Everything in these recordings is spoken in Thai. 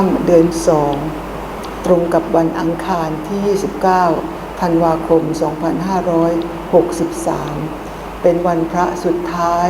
ค่ำเดือน2ตรงกับวันอังคารที่ 29 ธันวาคม 2563 เป็นวันพระสุดท้าย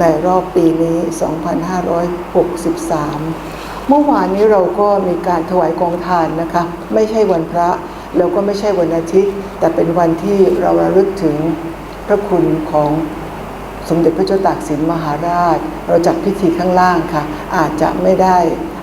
ในรอบปีนี้ 2563 เมื่อวานนี้เราก็มีการถวายกองทานนะคะ ไม่ใช่วันพระแล้วก็ไม่ใช่วันอาทิตย์ แต่เป็นวันที่เราระลึกถึงพระคุณของสมเด็จพระเจ้าตากสินมหาราช เราจัดพิธีข้างล่างค่ะ อาจจะไม่ได้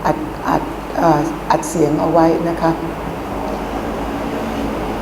อัด อัดเสียงเอาไว้นะคะ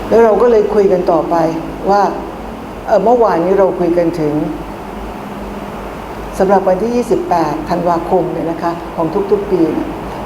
แล้วเราก็เลยคุยกันต่อไปว่าเมื่อวานนี้เราคุยกันถึงสำหรับวันที่ 28 ธันวาคมเนี่ยนะคะของทุกๆปี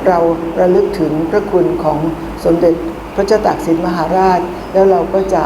เราระลึกถึงพระคุณของสมเด็จพระเจ้าตากสินมหาราช แล้วเราก็จะ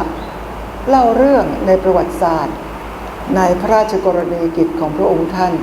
เล่าเรื่องในประวัติศาสตร์ ในพระราชกรณียกิจของพระองค์ท่าน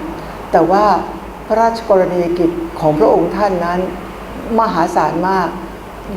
แต่ว่าพระราชกรณียกิจของพระองค์ท่านนั้น มหาศาลมาก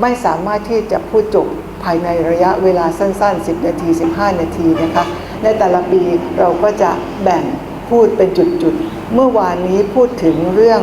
ไม่สามารถที่จะพูดจบภายในระยะเวลาสั้น ๆ 10 นาที 15 นาทีนะคะ ในแต่ละปีเราก็จะแบ่งพูดเป็นจุดๆ เมื่อวานนี้พูดถึงเรื่อง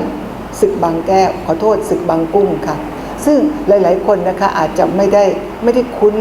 ศึกบางแก้วขอโทษศึกบางกุ้งค่ะ ซึ่งหลายๆคนนะคะอาจจะไม่ได้ไม่ได้คุ้น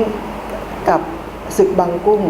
กับศึกบางกุ้ง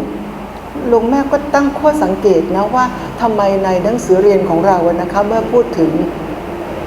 หลวงแม่ก็ตั้งข้อสังเกตนะว่าทำไมในหนังสือเรียนของเรานะคะเมื่อพูดถึง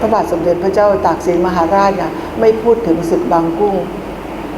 ระบาทสมเด็จพระเจ้าตากสินมหาราชเนี่ยไม่พูดถึงศึกบางกุ้ง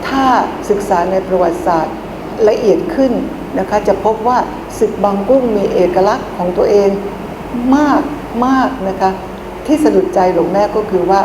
ถ้าศึกษาในประวัติศาสตร์ละเอียดขึ้นนะคะจะพบว่าศึกบางกุ้งมีเอกลักษณ์ของตัวเองมากมากนะคะที่สะดุดใจหลวงแม่ก็คือว่า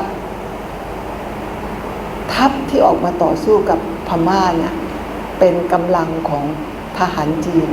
ทัพที่ออกมาต่อสู้กับพม่าเนี่ยเป็นกำลังของทหารจีน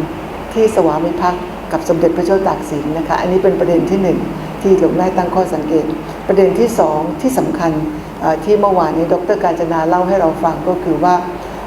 ที่สวามิภักดิ์กับสมเด็จพระเจ้าตากสินนะคะ อันนี้เป็นประเด็นที่หนึ่ง ที่หลวงแม่ตั้งข้อสังเกต ประเด็นที่สองที่สำคัญที่เมื่อวานนี้ดรการจนาเล่าให้เราฟังก็คือว่า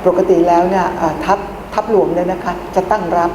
ปกติแล้วเนี่ยทัพทัพหลวงเนี่ยนะคะจะตั้งรับ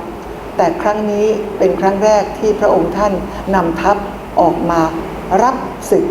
แต่ครั้งนี้เป็นครั้งแรกที่พระองค์ท่านนำทัพออกมารับศึก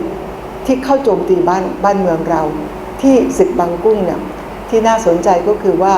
ที่เข้าโจมตีบ้านบ้านเมืองเรา ที่ศึกบางกุ้งเนี่ยที่น่าสนใจก็คือว่า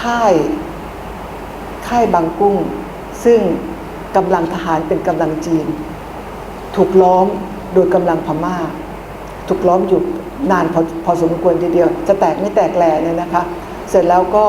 ค่ายค่ายบางกุ้ง ซึ่งกำลังทหารเป็นกำลังจีน ถูกล้อมโดยกำลังพม่า ถูกล้อมอยู่นานพอพอสมควรทีเดียว จะแตกไม่แตกแหล่เนี่ยนะคะ เสร็จแล้วก็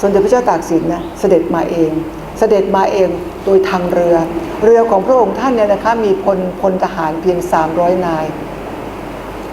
สมเด็จพระเจ้าตากสินนะเสด็จมาเอง เสด็จมาเองโดยทางเรือ เรือของพระองค์ท่านเนี่ยนะคะมีพลพลทหารเพียง 300 นาย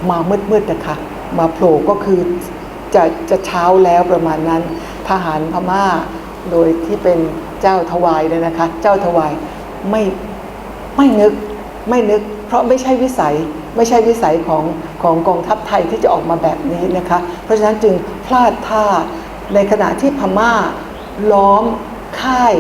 มามืดๆนะคะ มาโผล่ก็คือจะจะเช้าแล้วประมาณนั้น ทหารพม่าโดยที่เป็นเจ้าทวายเนี่ยนะคะ เจ้าทวายไม่ไม่นึก ไม่นึก เพราะไม่ใช่วิสัยไม่ใช่วิสัยของของกองทัพไทยที่จะออกมาแบบนี้นะคะ เพราะฉะนั้นจึงพลาดท่าในขณะที่พม่าล้อมค่าย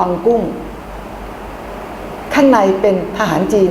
บางกุ้ง ข้างในเป็นทหารจีน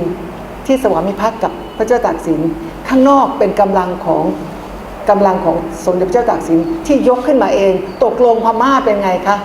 ที่สวามิภักดิ์กับพระเจ้าตากสิน ข้างนอกเป็นกำลังของกำลังของสมเด็จพระเจ้าตากสินที่ยกขึ้นมาเอง ตกลงพม่าเป็นไงคะ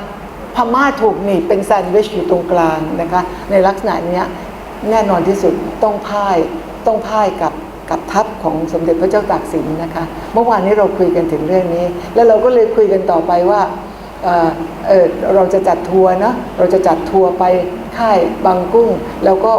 พม่าถูกหนีเป็นแซนด์วิชอยู่ตรงกลางนะคะในลักษณะเนี้ย แน่นอนที่สุดต้องพ่ายต้องพ่ายกับกับทัพของสมเด็จพระเจ้าตากสินนะคะ เมื่อวานนี้เราคุยกันถึงเรื่องนี้ แล้วเราก็เลยคุยกันต่อไปว่าเเเราจะจัดทัวร์นะเราจะจัดทัวร์ไปค่ายบางกุ้ง แล้วก็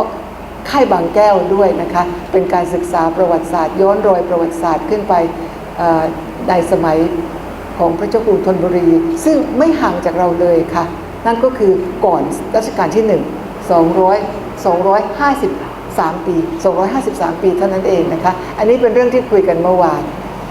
ค่ายบางแก้วด้วยนะคะ เป็นการศึกษาประวัติศาสตร์ย้อนรอยประวัติศาสตร์ขึ้นไปในสมัยของพระเจ้ากรุงธนบุรี ซึ่งไม่ห่างจากเราเลยค่ะ นั่นก็คือก่อนรัชกาลที่ 1 2 253 ปี 253 ปีเท่านั้นเองนะคะ อันนี้เป็นเรื่องที่คุยกันเมื่อวาน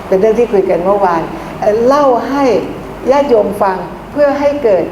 เป็นเรื่องที่คุยกันเมื่อวาน เล่าให้ญาติโยมฟังเพื่อให้เกิด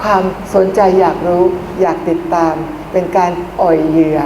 ความสนใจอยากรู้อยากติดตาม เป็นการอ่อยเหยื่อ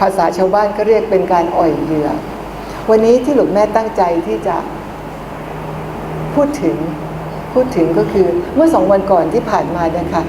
ภาษาชาวบ้านก็เรียกเป็นการอ่อยเหยื่อ วันนี้ที่หลวงแม่ตั้งใจที่จะพูดถึงพูดถึงก็คือเมื่อสองวันก่อนที่ผ่านมาเนี่ยค่ะ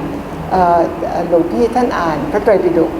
หลวงพี่ท่านอ่านพระไตรปิฎก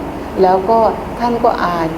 แล้วก็ท่านก็อ่าน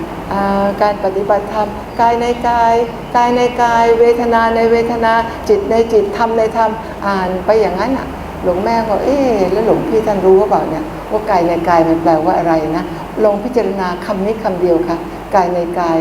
การปฏิบัติธรรมกายในกายกายในกาย เวทนาในเวทนาจิตในจิตธรรมในธรรมอ่านไปอย่างนั้นอะหลวงแม่ก็เอ๊แล้วหลวงพี่ท่านรู้ว่าเปล่าเนี่ยว่ากายในกายมันแปลว่าอะไรนะลองพิจารณาคำนี้คำเดียวค่ะกายในกาย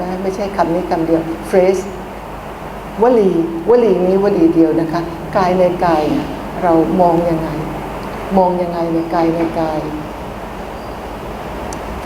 นะไม่ใช่คำนี้คำเดียว phrase วลีวลีนี้วลีเดียวนะคะ กายในกายเนี่ยเรามองยังไง มองยังไงในกายในกาย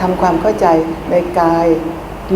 ทำความเข้าใจในกาย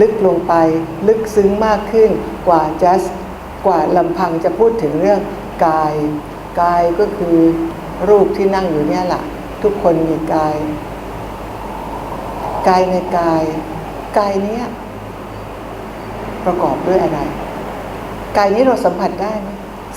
ลึกลงไป ลึกซึ้งมากขึ้นกว่า just กว่าลำพังจะพูดถึงเรื่องกาย กายก็คือรูปที่นั่งอยู่เนี่ยแหละทุกคนมีกาย กายในกาย กายเนี้ยประกอบด้วยอะไร กายนี้เราสัมผัสได้ไหม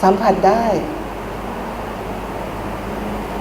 สัมผัสได้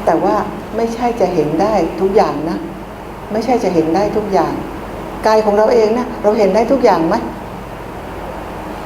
แต่ว่าไม่ใช่จะเห็นได้ทุกอย่างนะ ไม่ใช่จะเห็นได้ทุกอย่างกายของเราเองนะเราเห็นได้ทุกอย่างไหม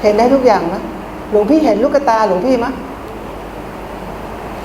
เห็นได้ทุกอย่างไหมหลวงพี่เห็นลูกตาหลวงพี่ไหม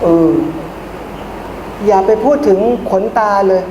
เอออย่าไปพูดถึงขนตาเลย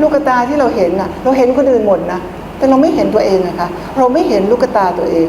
ลูกตาที่เราเห็นน่ะ เราเห็นคนอื่นหมดนะแต่เราไม่เห็นตัวเองนะคะเราไม่เห็นลูกตาตัวเอง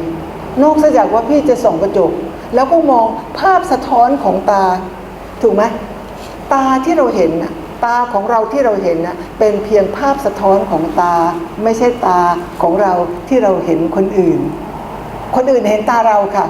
นอกจากว่าพี่จะส่องกระจก แล้วก็มองภาพสะท้อนของตา ถูกไหมตาที่เราเห็นน่ะ ตาของเราที่เราเห็นนะเป็นเพียงภาพสะท้อนของตา ไม่ใช่ตาของเราที่เราเห็นคนอื่น คนอื่นเห็นตาเราค่ะ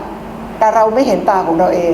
แต่เราไม่เห็นตาของเราเอง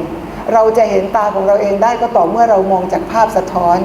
เราจะเห็นตาของเราเองได้ก็ต่อเมื่อเรามองจากภาพสะท้อน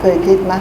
เคยคิดไหม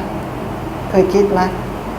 เคยคิดไหม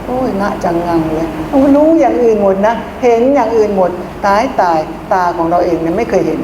โอ้ยน่าจังงังเลยรู้อย่างอื่นหมดนะ เห็นอย่างอื่นหมด ตายตายตาของเราเองเนี่ยไม่เคยเห็น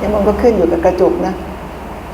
นี่มันก็ขึ้นอยู่กับกระจกนะ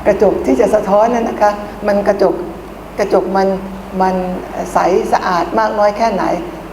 กระจกที่จะสะท้อนนั่นนะคะ มันกระจกกระจกมันมันใสสะอาดมากน้อยแค่ไหน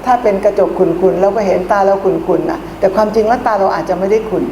ถ้าเป็นกระจกขุ่นๆเราก็เห็นตาเราขุ่นๆนะแต่ความจริงแล้วตาเราอาจจะไม่ได้ขุ่น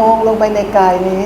มองลงไปในกายนี้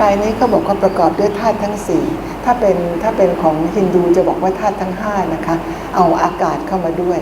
กายนี้เขาบอกว่าประกอบด้วยธาตุทั้งสี่ถ้าเป็นถ้าเป็นของฮินดูจะบอกว่าธาตุทั้งห้านะคะ เอาอากาศเข้ามาด้วย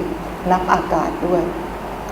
นับอากาศด้วย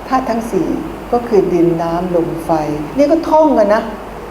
ธาตุทั้งสี่ก็คือดินน้ำลมไฟ นี่ก็ท่องกันนะ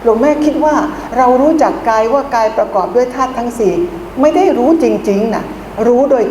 หลวงแม่คิดว่าเรารู้จักกายว่ากายประกอบด้วยธาตุทั้งสี่ไม่ได้รู้จริงๆนะรู้โดย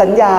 สัญญา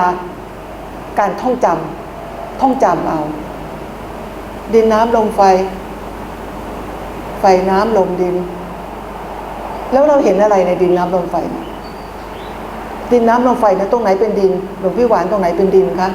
การท่องจำท่องจำเอา ดินน้ำลมไฟ ไฟน้ำลมดิน แล้วเราเห็นอะไรในดินน้ำลมไฟ ดินน้ำลมไฟนะตรงไหนเป็นดินหลวงพี่หวานตรงไหนเป็นดินคะ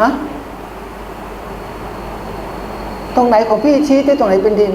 ฮะตรงไหนของพี่ชี้ที่ตรงไหนเป็นดิน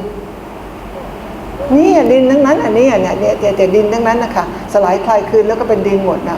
นี่ดินทั้งนั้นอันนี้อะเนี่ยเนี่ยแต่ดินทั้งนั้นนะคะสลายคลายคืนแล้วก็เป็นดินหมดนะ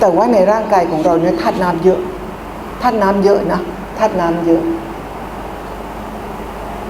แต่ว่าในร่างกายของเราเนี่ยธาตุน้ำเยอะธาตุน้ำเยอะนะธาตุน้ำเยอะ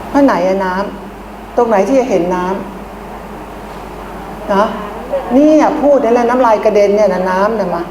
เพราะไหนอะน้ำตรงไหนที่จะเห็นน้ำนะนี่อะพูดนี่แหละน้ำลายกระเด็นเนี่ยนะน้ำเนี่ยมา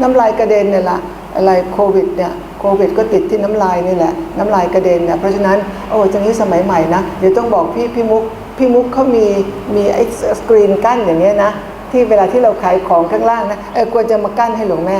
น้ำลายกระเด็นเนี่ยละอะไรโควิดเนี่ย โควิดก็ติดที่น้ำลายนี่แหละ น้ำลายกระเด็นเนี่ยเพราะฉะนั้นโอ้จังนี้สมัยใหม่นะเดี๋ยวต้องบอกพี่พี่มุกพี่มุกเขามีมีไอ้สกรีนกั้นอย่างเงี้ยนะที่เวลาที่เราขายของข้างล่างนะเออควรจะมากั้นให้หลวงแม่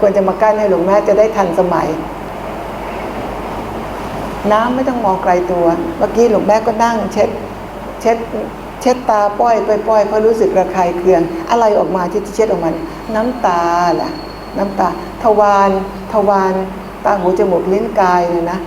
ควรจะมากั้นให้หลวงแม่จะได้ทันสมัย น้ำไม่ต้องมองไกลตัว เมื่อกี้หลวงแม่ก็นั่ง เช็ดเช็ดเช็ดตาป้อยป้อยป้อยเพราะรู้สึกระคายเคือง อะไรออกมาที่เช็ดออกมา น้ำตาล่ะ น้ำตา ทวารทวาร ตาหูจมูกลิ้นกายเนี่ยนะ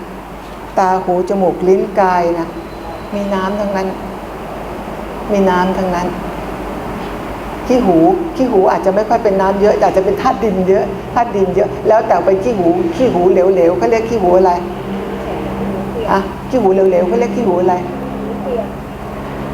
ตาหูจมูกลิ้นกายนะ มีน้ำทั้งนั้น มีน้ำทั้งนั้น ขี้หู ขี้หูอาจจะไม่ค่อยเป็นน้ำเยอะอาจจะเป็นธาตุดินเยอะ ธาตุดินเยอะ แล้วแต่ไปขี้หู ขี้หูเหลวๆเขาเรียกขี้หูอะไร อะ ขี้หูเหลวๆเขาเรียกขี้หูอะไร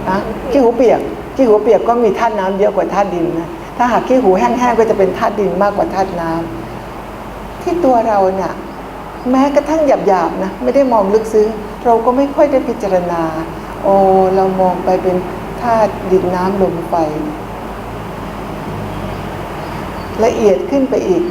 อะขี้หูเปียก ขี้หูเปียกก็มีธาตุน้ำเยอะกว่าธาตุดินนะ ถ้าหากขี้หูแห้งๆก็จะเป็นธาตุดินมากกว่าธาตุน้ำที่ตัวเราเนี่ย แม้กระทั่งหยาบๆนะไม่ได้มองลึกซึ้ง เราก็ไม่ค่อยได้พิจารณา โอ้เรามองไปเป็นธาตุดินน้ำลมไฟละเอียดขึ้นไปอีก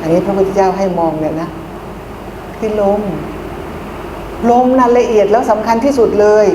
อันนี้พระพุทธเจ้าให้มองเนี่ยนะที่ลม ลมนั่นละเอียดแล้วสำคัญที่สุดเลย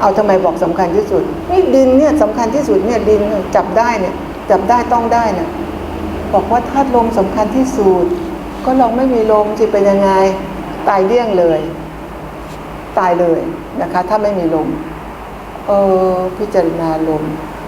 เอาทำไมบอกสำคัญที่สุดนี่ดินเนี่ยสำคัญที่สุดเนี่ยดินจับได้เนี่ยจับได้ต้องได้เนี่ยบอกว่าธาตุลมสำคัญที่สุด ก็ลองไม่มีลมจะเป็นยังไงตายเลี่ยงเลย ตายเลยนะคะ ถ้าไม่มีลมเออพิจารณาลม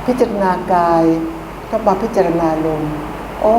พิจารณากายก็มาพิจารณาลมโอ๋อ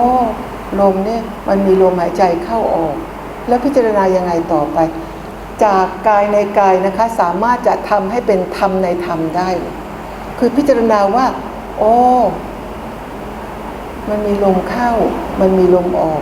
ลมเนี่ยมันมีลมหายใจเข้าออก แล้วพิจารณายังไงต่อไป จากกายในกายนะคะ สามารถจะทำให้เป็นธรรมในธรรมได้ คือพิจารณาว่า โอ๋อมันมีลมเข้า มันมีลมออก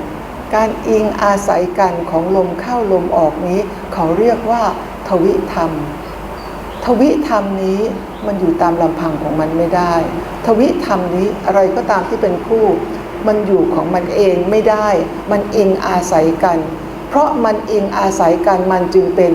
การอิงอาศัยกันของลมเข้าลมออกนี้ เขาเรียกว่า ทวิธรรม ทวิธรรมนี้มันอยู่ตามลำพังของมันไม่ได้ ทวิธรรมนี้อะไรก็ตามที่เป็นคู่ มันอยู่ของมันเองไม่ได้ มันอิงอาศัยกัน เพราะมันอิงอาศัยกันมันจึงเป็น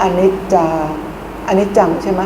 อนิจจาอนิจจังใช่ไหม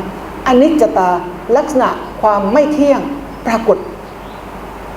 อนิจจตาลักษณะความไม่เที่ยงปรากฏ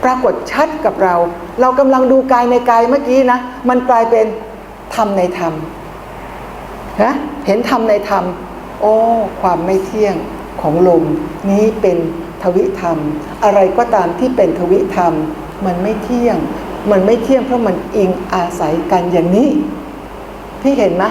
ปรากฏชัดกับเรา เรากำลังดูกายในกายเมื่อกี้นะ มันกลายเป็นธรรมในธรรมนะเห็นธรรมในธรรม โอ้ ความไม่เที่ยงของลม นี้เป็นทวิธรรม อะไรก็ตามที่เป็นทวิธรรม มันไม่เที่ยง มันไม่เที่ยงเพราะมันอิงอาศัยกันอย่างนี้ พี่เห็นไหม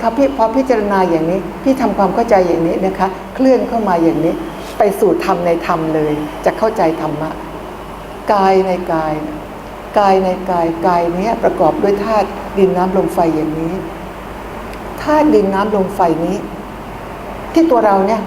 ถ้าพี่พอพิจารณาอย่างนี้ พี่ทำความเข้าใจอย่างนี้นะคะ เคลื่อนเข้ามาอย่างนี้ ไปสู่ธรรมในธรรมเลย จะเข้าใจธรรมะกายในกายนะ กายในกายกายนี้ประกอบด้วยธาตุดินน้ำลมไฟอย่างนี้ธาตุดินน้ำลมไฟนี้ ที่ตัวเราเนี่ย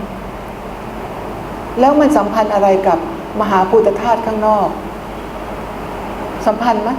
แล้วมันสัมพันธ์อะไรกับมหาภูตธาตุข้างนอก สัมพันธ์ไหม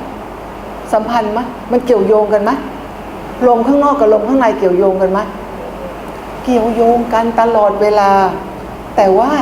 สัมพันธ์ไหมมันเกี่ยวโยงกันไหมลมข้างนอกกับลมข้างในเกี่ยวโยงกันไหมเกี่ยวโยงกันตลอดเวลา แต่ว่า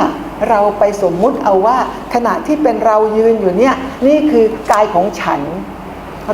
เราไปสมมุติเอาว่า ขณะที่เป็นเรายืนอยู่เนี่ยนี่คือกายของฉัน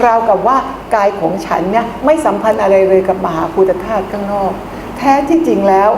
เรากับว่ากายของฉันเนี่ยไม่สัมพันธ์อะไรเลยกับมหาภูตธาตุข้างนอก แท้ที่จริงแล้ว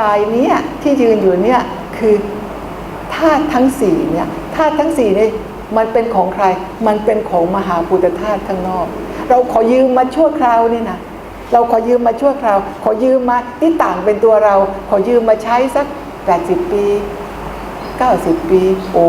กายเนี้ที่ยืนอยู่เนี่ยคือธาตุทั้งสี่เนี่ยธาตุทั้งสี่นี่มันเป็นของใคร มันเป็นของมหาภูตธาตุข้างนอก เราขอยืมมาชั่วคราวนี่นะเราขอยืมมาชั่วคราว ขอยืมมาที่ต่างเป็นตัวเรา ขอยืมมาใช้สัก 80 ปี 90 ปี โอ้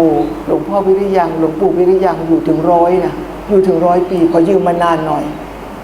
หลวงพ่อวิริยังหลวงปู่วิริยังอยู่ถึงร้อยนะอยู่ถึงร้อยปีขอยืมมานานหน่อย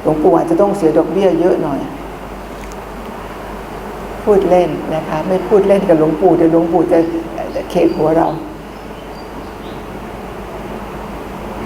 หลวงปู่อาจจะต้องเสียดอกเบี้ยเยอะหน่อย พูดเล่นนะคะ ไม่พูดเล่นกับหลวงปู่เดี๋ยวหลวงปู่จะเขกหัวเรา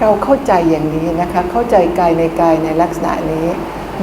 เราเข้าใจอย่างนี้นะคะ เข้าใจกายในกายในลักษณะนี้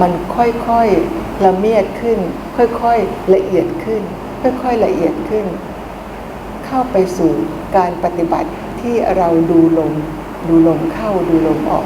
มันค่อยๆละเมียดขึ้น ค่อยๆละเอียดขึ้น ค่อยๆละเอียดขึ้น เข้าไปสู่การปฏิบัติที่เราดูลมดูลมเข้าดูลมออก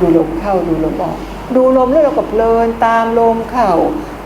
ดูลมเข้าดูลมออก ดูลมแล้วเราก็เพลินตามลมเข้า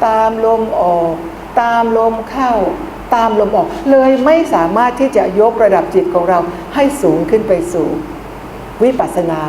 ตามลมออก ตามลมเข้า ตามลมออก เลยไม่สามารถที่จะยกระดับจิตของเราให้สูงขึ้นไปสู่ วิปัสสนา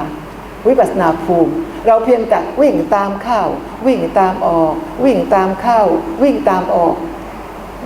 วิปัสสนาภูมิ เราเพียงแต่วิ่งตามเข้า วิ่งตามออก วิ่งตามเข้า วิ่งตามออก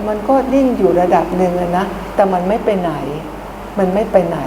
มันก็นิ่งอยู่ระดับหนึ่งนะ แต่มันไม่ไปไหน มันไม่ไปไหน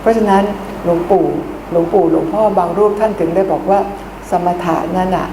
เพราะฉะนั้นหลวงปู่หลวงปู่หลวงพ่อบางรูปท่านถึงได้บอกว่า สมถะนั่นอะ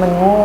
มันโง่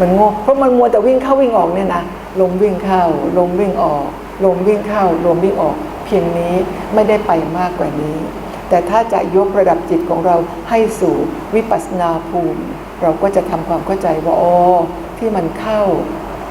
มันโง่ เพราะมันมัวแต่วิ่งเข้าวิ่งออกเนี่ยนะลมวิ่งเข้าลมวิ่งออก ลมวิ่งเข้าลมวิ่งออก เพียงนี้ไม่ได้ไปมากกว่านี้ แต่ถ้าจะยกระดับจิตของเราให้สู่วิปัสสนาภูมิ เราก็จะทำความเข้าใจว่าอ๋อที่มันเข้า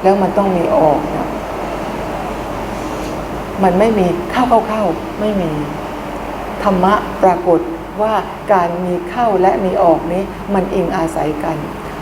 แล้วมันต้องมีออกนะ มันไม่มีเข้าเข้าเข้าไม่มี ธรรมะปรากฏว่าการมีเข้าและมีออกนี้ มันอิงอาศัยกัน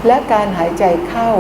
และการหายใจเข้า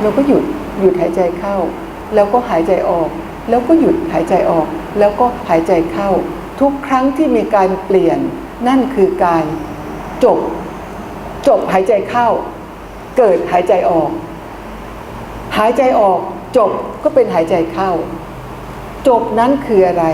เราก็หยุดหยุดหายใจเข้า แล้วก็หายใจออก แล้วก็หยุดหายใจออก แล้วก็หายใจเข้า ทุกครั้งที่มีการเปลี่ยน นั่นคือการจบ จบหายใจเข้า เกิดหายใจออก หายใจออก จบก็เป็นหายใจเข้า จบนั้นคืออะไร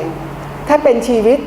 ถ้าเป็นชีวิต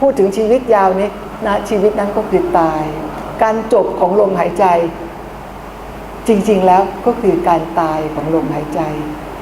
พูดถึงชีวิตยาวนี้นะชีวิตนั้นก็คือตาย การจบของลมหายใจ จริงๆแล้วก็คือการตายของลมหายใจ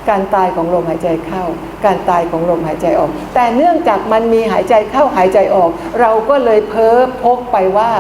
การตายของลมหายใจเข้า การตายของลมหายใจออก แต่เนื่องจากมันมีหายใจเข้าหายใจออก เราก็เลยเพ้อพกไปว่า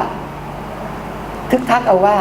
ทึกทักเอาว่า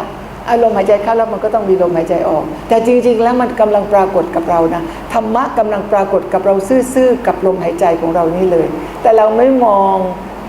อารมณ์หายใจเข้าแล้วมันก็ต้องมีลมหายใจออก แต่จริง ๆ แล้วมันกำลังปรากฏกับเรานะธรรมะกำลังปรากฏกับเราซื่อๆกับลมหายใจของเรานี่เลย แต่เราไม่มอง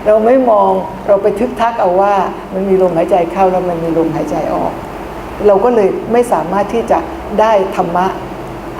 เราไม่มองเราไปทึกทักเอาว่ามันมีลมหายใจเข้าแล้วมันมีลมหายใจออก เราก็เลยไม่สามารถที่จะได้ธรรมะ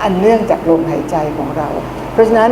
อันเนื่องจากลมหายใจของเรา เพราะฉะนั้น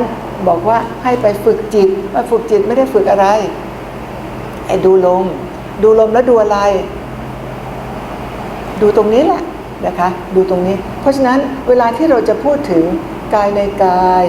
บอกว่าให้ไปฝึกจิตมาฝึกจิตไม่ได้ฝึกอะไรไอ้ดูลม ดูลมแล้วดูอะไร ดูตรงนี้แหละนะคะดูตรงนี้ เพราะฉะนั้นเวลาที่เราจะพูดถึงกายในกาย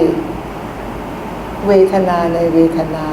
เวทนาในเวทนา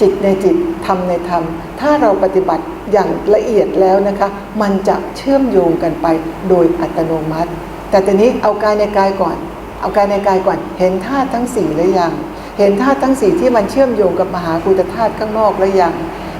จิตในจิตธรรมในธรรม ถ้าเราปฏิบัติอย่างละเอียดแล้วนะคะ มันจะเชื่อมโยงกันไปโดยอัตโนมัติ แต่ตอนนี้เอากายในกายก่อน เอากายในกายก่อน เห็นธาตุทั้งสี่หรือยัง เห็นธาตุทั้งสี่ที่มันเชื่อมโยงกับมหาภูตธาตุข้างนอกหรือยัง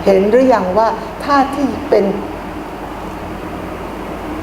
เห็นหรือยังว่าธาตุที่เป็น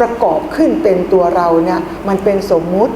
ประกอบขึ้นเป็นตัวเราเนี่ยมันเป็นสมมุติ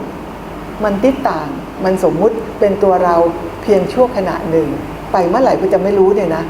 มันติดต่าง มันสมมุติเป็นตัวเราเพียงชั่วขณะหนึ่ง ไปเมื่อไหร่ก็จะไม่รู้เนี่ยนะ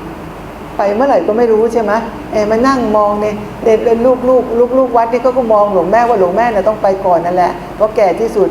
ไปเมื่อไหร่ก็ไม่รู้ใช่ไหมเอมานั่งมองเนี่ยเด็กเป็นลูกลูกลูกลูกวัดนี่ก็ก็มองหลวงแม่ว่าหลวงแม่น่ะต้องไปก่อนนั่นแหละเพราะแก่ที่สุด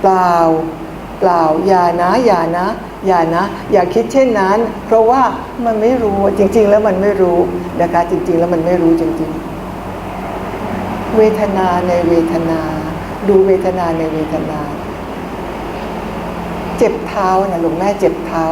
เปล่าเปล่าอย่านะอย่านะอย่านะ อย่าคิดเช่นนั้น เพราะว่ามันไม่รู้จริง ๆ แล้วมันไม่รู้นะคะจริง ๆ แล้วมันไม่รู้จริง ๆ เวทนาในเวทนา ดูเวทนาในเวทนา เจ็บเท้านะหลวงแม่เจ็บเท้า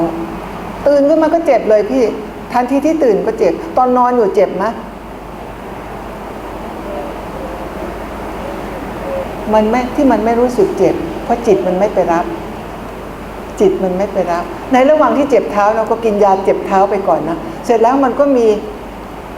ตื่นขึ้นมาก็เจ็บเลยพี่ ทันทีที่ตื่นก็เจ็บ ตอนนอนอยู่เจ็บไหมมันไม่ที่มันไม่รู้สึกเจ็บ เพราะจิตมันไม่ไปรับ จิตมันไม่ไปรับ ในระหว่างที่เจ็บเท้าเราก็กินยาเจ็บเท้าไปก่อนนะเสร็จแล้วมันก็มี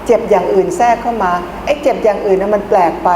เจ็บอย่างอื่นแทรกเข้ามาไอ้เจ็บอย่างอื่นนะมันแปลกไป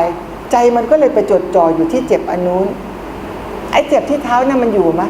ใจมันก็เลยไปจดจ่ออยู่ที่เจ็บอันนู้น ไอ้เจ็บที่เท้าเนี่ยมันอยู่ไหม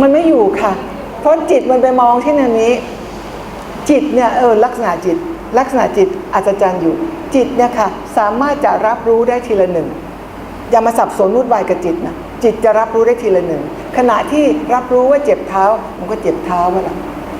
มันไม่อยู่ค่ะ เพราะจิตมันไปมองที่นั่นนี้ จิตเนี่ยเออลักษณะจิต ลักษณะจิตอัศจรรย์อยู่ จิตเนี่ยค่ะ สามารถจะรับรู้ได้ทีละหนึ่งอย่ามาสับสนวุ่นวายกับจิตนะจิตจะรับรู้ได้ทีละหนึ่งขณะที่รับรู้ว่าเจ็บเท้า มันก็เจ็บเท้าเวลา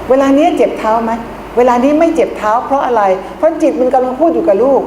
เวลานี้เจ็บเท้าไหม เวลานี้ไม่เจ็บเท้าเพราะอะไร เพราะจิตมันกำลังพูดอยู่กับลูก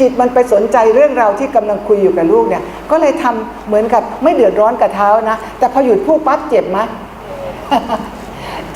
จิตมันไปสนใจเรื่องราวที่กำลังคุยอยู่กับลูกเนี่ย ก็เลยทำเหมือนกับไม่เดือดร้อนกับเท้านะ แต่พอหยุดพูดปั๊บเจ็บไหม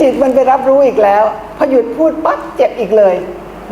จิตมันไปรับรู้อีกแล้ว พอหยุดพูดปั๊บเจ็บอีกเลย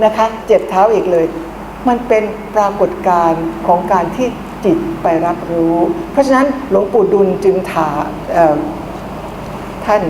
นะคะ เจ็บเท้าอีกเลย มันเป็นปรากฏการณ์ของการที่จิตไปรับรู้ เพราะฉะนั้นหลวงปู่ดุลจึงถามท่าน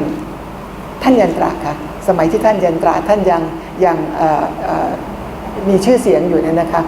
ท่านยันตราค่ะ สมัยที่ท่านยันตราท่านยังยังมีชื่อเสียงอยู่เนี่ยนะคะ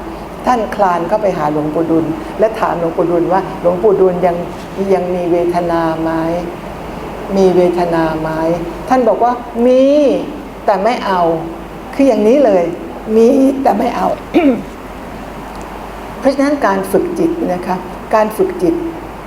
ท่านคลานเข้าไปหาหลวงปู่ดุล และถามหลวงปู่ดุลว่าหลวงปู่ดุลยังยังมีเวทนาไหมมีเวทนาไหมท่านบอกว่ามีแต่ไม่เอา คืออย่างนี้เลย มีแต่ไม่เอา เพราะฉะนั้นการฝึกจิตนะคะการฝึกจิต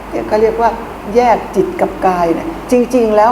เนี่ยก็เรียกว่าแยกจิตกับกายเนี่ยจริง ๆ แล้ว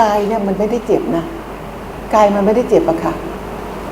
กายเนี่ยมันไม่ได้เจ็บนะกายมันไม่ได้เจ็บอะค่ะ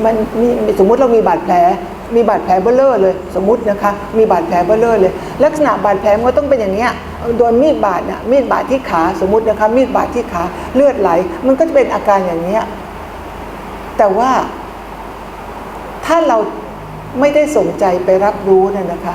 มันมีสมมุติเรามีบาดแผล มีบาดแผลเบ้อเร่อเลย สมมตินะคะ มีบาดแผลเบ้อเร่อเลย ลักษณะบาดแผลมันก็ต้องเป็นอย่างเนี้ยโดนมีดบาดเนี่ยมีดบาดที่ขาสมมตินะคะ มีดบาดที่ขาเลือดไหล มันก็จะเป็นอาการอย่างเนี้ยแต่ว่า ถ้าเราไม่ได้สนใจไปรับรู้เนี่ยนะคะ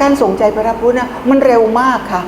การสนใจไปรับรู้นะมันเร็วมากค่ะ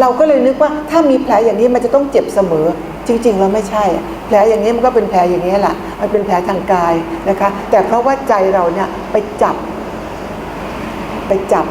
เราก็เลยนึกว่าถ้ามีแผลอย่างนี้มันจะต้องเจ็บเสมอ จริงๆแล้วไม่ใช่ แผลอย่างนี้มันก็เป็นแผลอย่างนี้แหละมันเป็นแผลทางกายนะคะ แต่เพราะว่าใจเราเนี่ยไปจับ ไปจับ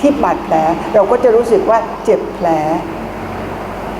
ที่บาดแผล เราก็จะรู้สึกว่าเจ็บแผล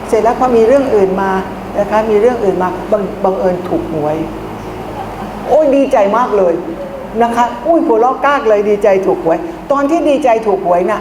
เสร็จแล้วพอมีเรื่องอื่นมานะคะมีเรื่องอื่นมาบังบังเอิญถูกหวย โอ้ยดีใจมากเลยนะคะ อุ้ยหัวเราะกากเลยดีใจถูกหวย ตอนที่ดีใจถูกหวยน่ะ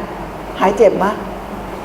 หายเจ็บมะ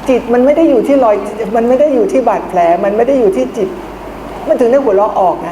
จิตมันไม่ได้อยู่ที่รอย มันไม่ได้อยู่ที่บาดแผล มันไม่ได้อยู่ที่จิต มันถึงได้หัวเราะออกไง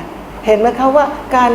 เห็นไหมคะว่าการ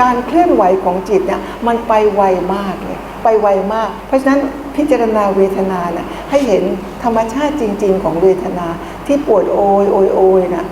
การเคลื่อนไหวของจิตเนี่ยมันไปไวมากเลยไปไวมาก เพราะฉะนั้นพิจารณาเวทนาน่ะให้เห็นธรรมชาติจริง ๆ ของเวทนาที่ปวดโอยโอยโอยน่ะ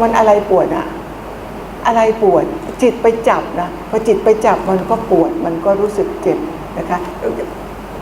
มันอะไรปวดอะอะไรปวด จิตไปจับนะพอจิตไปจับมันก็ปวด มันก็รู้สึกเจ็บนะคะ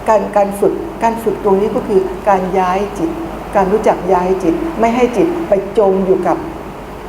การการฝึกการฝึกตรงนี้ก็คือการย้ายจิต การรู้จักย้ายจิต ไม่ให้จิตไปจมอยู่กับ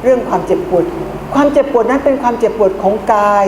เรื่องความเจ็บปวด ความเจ็บปวดนั้นเป็นความเจ็บปวดของกาย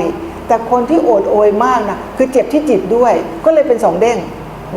แต่คนที่โอดโอยมากนะคือเจ็บที่จิตด้วย ก็เลยเป็นสองเด้ง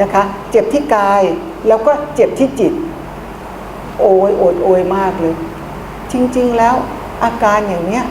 นะคะ เจ็บที่กายแล้วก็เจ็บที่จิต โอยโอดโอยมากเลย จริงๆแล้วอาการอย่างเนี้ย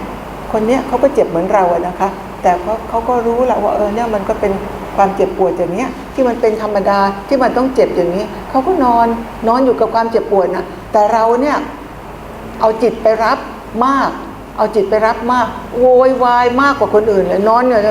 คนเนี้ยเขาก็เจ็บเหมือนเราอะนะคะ แต่เขาเขาก็รู้แหละว่าเออเนี่ยมันก็เป็น ความเจ็บปวดอย่างนี้ที่มันเป็นธรรมดาที่มันต้องเจ็บอย่างนี้เขาก็นอนนอนอยู่กับความเจ็บปวดนะแต่เราเนี่ยเอาจิตไปรับมาก เอาจิตไปรับมากโวยวายมากกว่าคนอื่นเลยนอนเนี่ย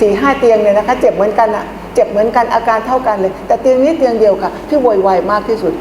สี่ห้าเตียงเนี่ยนะคะเจ็บเหมือนกันอะเจ็บเหมือนกันอาการเท่ากันเลย แต่เตียงนี้เตียงเดียวค่ะ ที่โวยวายมากที่สุด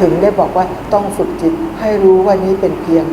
ถึงได้บอกว่าต้องฝึกจิตให้รู้ว่านี้เป็นเพียง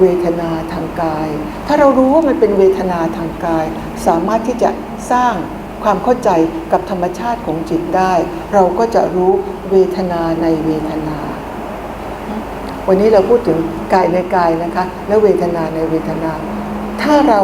เวทนาทางกาย ถ้าเรารู้ว่ามันเป็นเวทนาทางกาย สามารถที่จะสร้างความเข้าใจกับธรรมชาติของจิตได้ เราก็จะรู้เวทนาในเวทนา วันนี้เราพูดถึงกายในกายนะคะ และเวทนาในเวทนา ถ้าเรา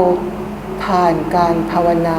ผ่านการภาวนา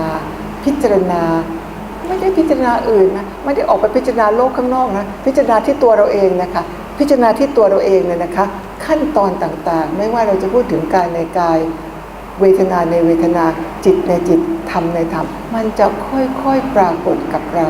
พิจารณา ไม่ได้พิจารณาอื่นนะไม่ได้ออกไปพิจารณาโลกข้างนอกนะพิจารณาที่ตัวเราเองนะคะ พิจารณาที่ตัวเราเองเลยนะคะ ขั้นตอนต่างๆ ไม่ว่าเราจะพูดถึงกายในกาย เวทนาในเวทนาจิตในจิตธรรมในธรรม มันจะค่อยๆปรากฏกับเรา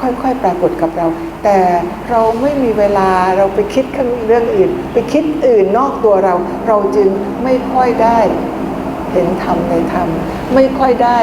ค่อยๆปรากฏกับเรา แต่เราไม่มีเวลาเราไปคิดเรื่องอื่น ไปคิดอื่นนอกตัวเรา เราจึงไม่ค่อยได้เห็นธรรมในธรรม ไม่ค่อยได้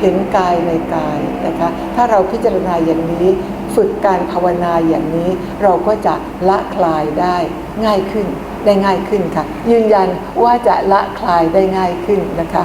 เห็นกายในกายนะคะ ถ้าเราพิจารณาอย่างนี้ ฝึกการภาวนาอย่างนี้ เราก็จะละคลายได้ง่ายขึ้นได้ง่ายขึ้นค่ะ ยืนยันว่าจะละคลายได้ง่ายขึ้นนะคะ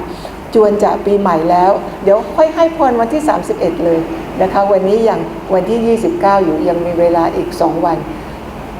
จวนจะปีใหม่แล้ว เดี๋ยวค่อยให้พรวันที่ 31 เลยนะคะ วันนี้ยังวันที่ 29 อยู่ยังมีเวลาอีก 2 วัน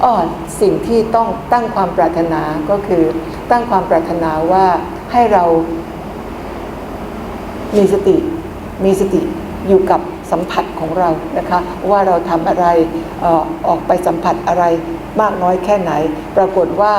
อ้อสิ่งที่ต้องตั้งความปรารถนาก็คือตั้งความปรารถนาว่าให้เรามีสติมีสติอยู่กับ สัมผัสของเรานะคะว่าเราทำอะไรออกไปสัมผัสอะไรมากน้อยแค่ไหน ปรากฏว่า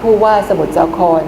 ผู้ว่าสมุทรสาคร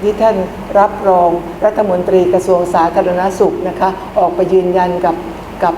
ที่ท่านรับรองรัฐมนตรีกระทรวงสาธารณสุขนะคะออกไปยืนยันกับกับ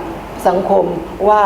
สังคมว่า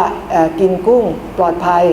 กินกุ้งปลอดภัย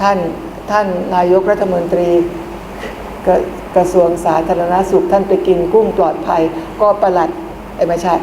ท่านท่านนายกรัฐมนตรีกระกระทรวงสาธารณสุข ท่านไปกินกุ้งปลอดภัย ก็ประหลัดเอ้ไม่ใช่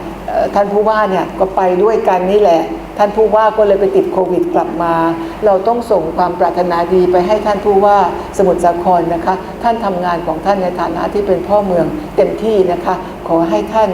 ท่านผู้ว่าเนี่ยก็ไปด้วยกันนี่แหละ ท่านผู้ว่าก็เลยไปติดโควิดกลับมา เราต้องส่งความปรารถนาดีไปให้ท่านผู้ว่าสมุทรสาครนะคะ ท่านทำงานของท่านในฐานะที่เป็นพ่อเมืองเต็มที่นะคะ ขอให้ท่าน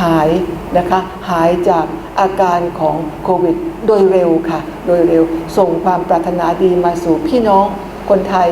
หายนะคะ หายจากอาการของโควิดโดยเร็วค่ะ โดยเร็วส่งความปรารถนาดีมาสู่พี่น้องคนไทย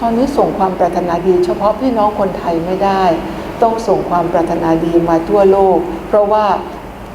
ตอนนี้ส่งความปรารถนาดี เฉพาะพี่น้องคนไทยไม่ได้ ต้องส่งความปรารถนาดีมาทั่วโลก เพราะว่า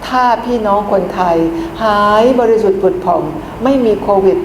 ถ้าพี่น้องคนไทย หายบริสุทธิ์ผุดผ่อง ไม่มีโควิด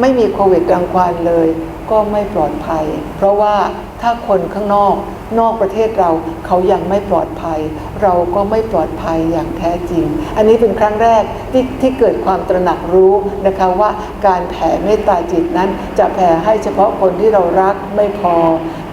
ไม่มีโควิดกลางควันเลย ก็ไม่ปลอดภัย เพราะว่า ถ้าคนข้างนอก นอกประเทศเราเขายังไม่ปลอดภัย เราก็ไม่ปลอดภัยอย่างแท้จริง อันนี้เป็นครั้งแรกที่ที่เกิดความตระหนักรู้นะคะว่าการแผ่เมตตาจิตนั้น จะแผ่ให้เฉพาะคนที่เรารักไม่พอ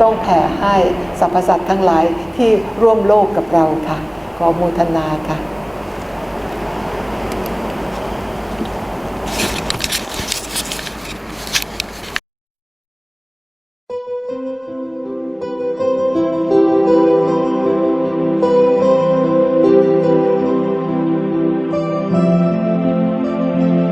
ต้องแผ่ให้สรรพสัตว์ทั้งหลายที่ร่วมโลกกับเราค่ะขออนุทนาค่ะ